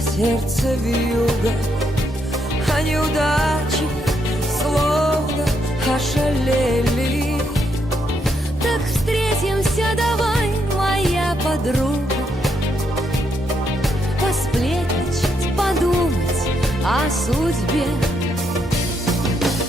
сердце вьюга, а неудачи словно ошалели. Так встретимся давай, моя подруга Посплетничать, подумать о судьбе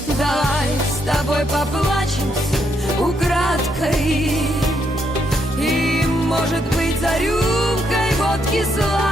Давай с тобой поплачемся украдкой И, может быть, за рюмкой водки сладкой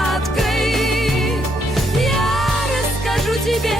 тебе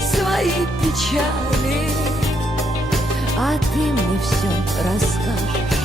свои печали. А ты мне все расскажешь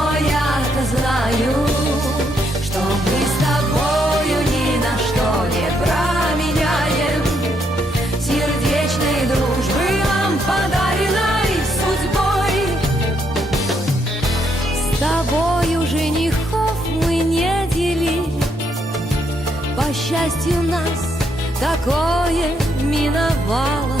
По счастью нас такое миновало.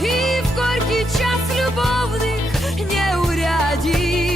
И в горький час любовных неурядиц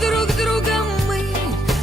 Друг друга мы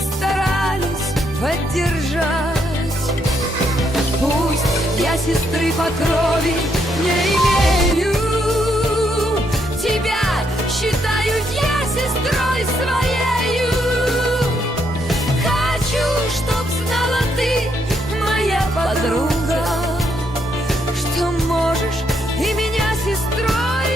старались поддержать. Пусть я сестры по крови не